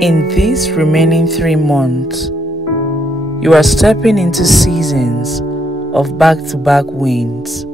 In these remaining three months, you are stepping into seasons of back to back wins.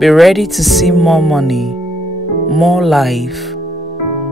Be ready to see more money, more life,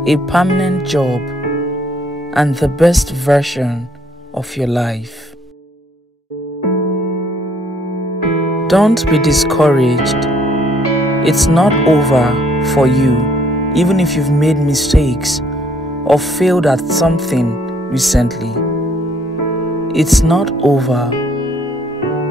a permanent job, and the best version of your life. Don't be discouraged. It's not over for you, even if you've made mistakes or failed at something recently. It's not over.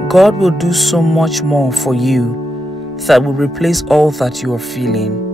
God will do so much more for you that will replace all that you are feeling.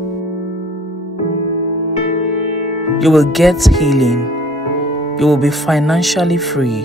You will get healing. You will be financially free.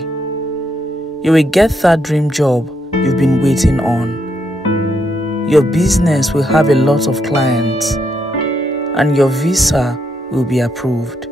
You will get that dream job you've been waiting on. Your business will have a lot of clients and your visa will be approved.